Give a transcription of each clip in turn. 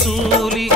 ಸೂಲಿ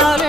yar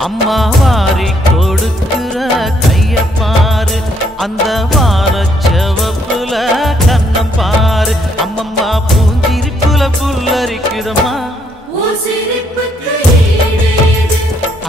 அம்மா வாரி கொடுக்கிற கைய பாரு. அந்த வான செவப்புல கண்ணம் பாரு. அம்மம்மா பூஞ்சிரிப்புல புல்லரிக்குதம்மா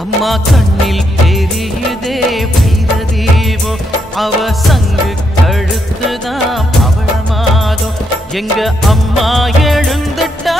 அம்மா கண்ணில் தெரியுதே வீரதீபம் அவ சங்கு கழுத்துதான் பவளமாகும் எங்க அம்மா எழுந்துட்டா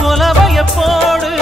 கொலவைய போடு.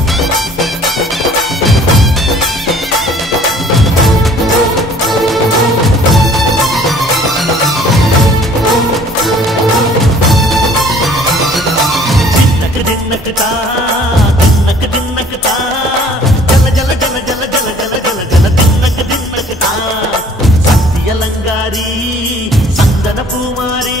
సుందరి సందన పూమారి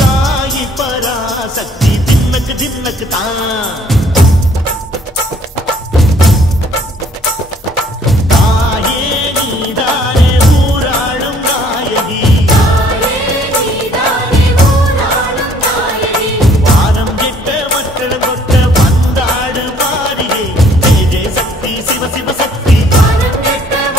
తాయి పరాశక్తి దిన్నకు దిన్నకు తా.